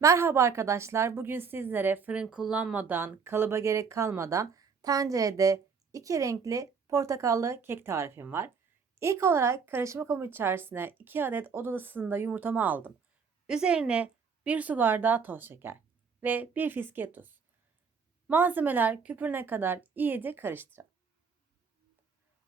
Merhaba arkadaşlar. Bugün sizlere fırın kullanmadan, kalıba gerek kalmadan tencerede iki renkli portakallı kek tarifim var. İlk olarak karışma kabı içerisine 2 adet oda ısısında yumurtamı aldım. Üzerine 1 su bardağı toz şeker ve 1 fiske tuz. Malzemeler köpürene kadar iyice karıştıralım.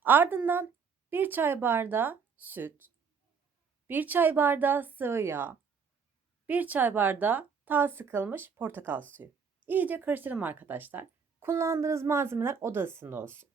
Ardından 1 çay bardağı süt, 1 çay bardağı sıvı yağ, 1 çay bardağı taze sıkılmış portakal suyu. İyice karıştırın arkadaşlar. Kullandığınız malzemeler oda ısısında olsun.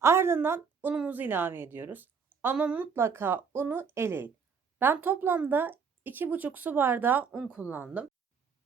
Ardından unumuzu ilave ediyoruz. Ama mutlaka unu eleyin. Ben toplamda 2,5 su bardağı un kullandım.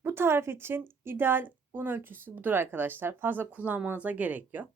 Bu tarif için ideal un ölçüsü budur arkadaşlar. Fazla kullanmanıza gerek yok.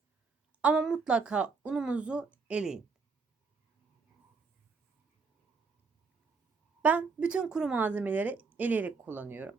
Ama mutlaka unumuzu eleyin. Ben bütün kuru malzemeleri eleyerek kullanıyorum.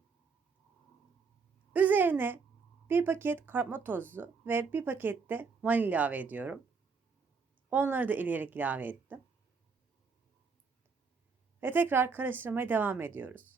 Üzerine bir paket karma tozu ve bir paket de vanilya ilave ediyorum. Onları da eleyerek ilave ettim. Ve tekrar karıştırmaya devam ediyoruz.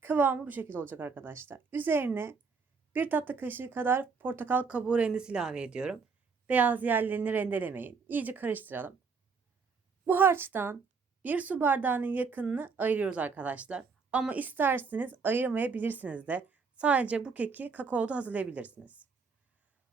Kıvamı bu şekilde olacak arkadaşlar. Üzerine bir tatlı kaşığı kadar portakal kabuğu rendesi ilave ediyorum. Beyaz yerlerini rendelemeyin. İyice karıştıralım. Bu harçtan bir su bardağının yakınını ayırıyoruz arkadaşlar. Ama isterseniz ayırmayabilirsiniz de sadece bu keki kakaoda hazırlayabilirsiniz.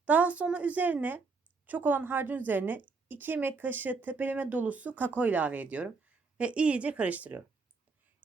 Daha sonra üzerine çok olan harcın üzerine 2 yemek kaşığı tepeleme dolusu kakao ilave ediyorum ve iyice karıştırıyorum.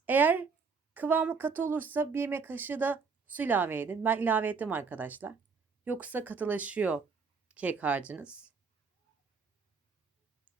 Eğer kıvamı katı olursa bir yemek kaşığı da su ilave edin. Ben ilave ettim arkadaşlar. Yoksa katılaşıyor kek harcınız.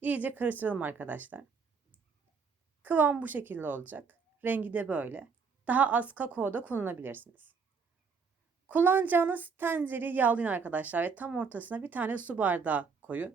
İyice karıştıralım arkadaşlar. Kıvam bu şekilde olacak. Rengi de böyle. Daha az kakao da kullanabilirsiniz. Kullanacağınız tencereyi yağlayın arkadaşlar ve tam ortasına bir tane su bardağı koyun.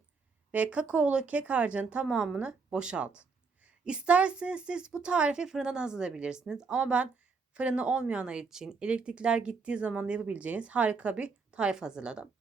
Ve kakaolu kek harcının tamamını boşaltın. İsterseniz siz bu tarifi fırında da hazırlayabilirsiniz. Ama ben fırını olmayanlar için elektrikler gittiği zaman da yapabileceğiniz harika bir tarif hazırladım.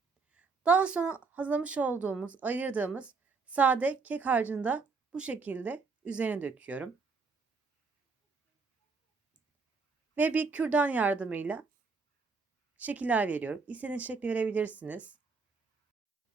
Daha sonra hazırlamış olduğumuz, ayırdığımız sade kek harcını da bu şekilde üzerine döküyorum. Ve bir kürdan yardımıyla şekiller veriyorum. İstediğiniz şekli verebilirsiniz.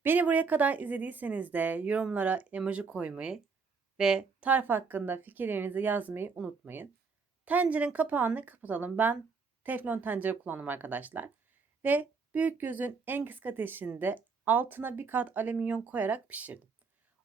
Beni buraya kadar izlediyseniz de yorumlara emoji koymayı ve tarif hakkında fikirlerinizi yazmayı unutmayın. Tencerenin kapağını kapatalım. Ben teflon tencere kullandım arkadaşlar. Ve büyük gözün en kısık ateşinde altına bir kat alüminyum koyarak pişirdim.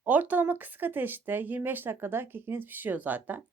Ortalama kısık ateşte 25 dakikada kekiniz pişiyor zaten.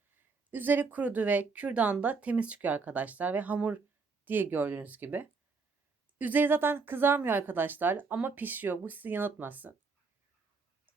Üzeri kurudu ve kürdan da temiz çıkıyor arkadaşlar ve hamur diye gördüğünüz gibi. Üzeri zaten kızarmıyor arkadaşlar ama pişiyor. Bu sizi yanıltmasın.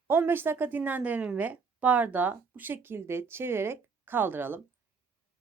15 dakika dinlendirelim ve bardağı bu şekilde çevirerek kaldıralım.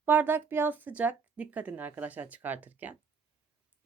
Bardak biraz sıcak. Dikkat edin arkadaşlar çıkartırken.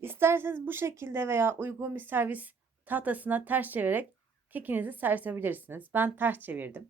İsterseniz bu şekilde veya uygun bir servis tahtasına ters çevirerek kekinizi servis edebilirsiniz. Ben ters çevirdim.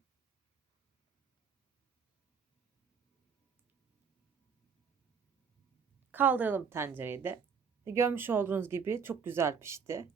Kaldıralım tencereyi de. Görmüş olduğunuz gibi çok güzel pişti.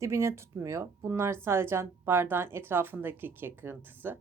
Dibine tutmuyor. Bunlar sadece bardağın etrafındaki kek kırıntısı.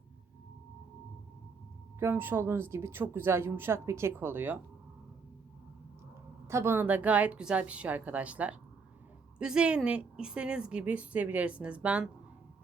Görmüş olduğunuz gibi çok güzel yumuşak bir kek oluyor. Tabanı da gayet güzel pişiyor arkadaşlar. Üzerini istediğiniz gibi süsleyebilirsiniz. Ben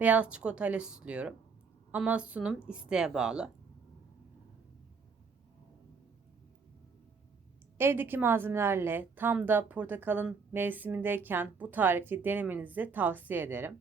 beyaz çikolatayla süslüyorum. Ama sunum isteğe bağlı. Evdeki malzemelerle tam da portakalın mevsimindeyken bu tarifi denemenizi tavsiye ederim.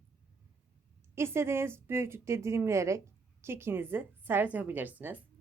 İstediğiniz büyüklükte dilimleyerek kekinizi servis yapabilirsiniz.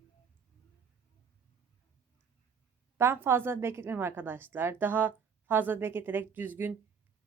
Ben fazla bekletmem arkadaşlar. Daha fazla bekleterek düzgün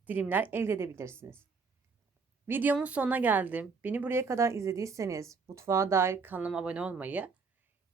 dilimler elde edebilirsiniz. Videomun sonuna geldim. Beni buraya kadar izlediyseniz mutfağa dair kanalıma abone olmayı,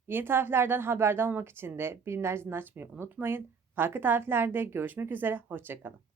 yeni tariflerden haberdar olmak için de bilimler açmayı unutmayın. Farklı tariflerde görüşmek üzere. Hoşçakalın.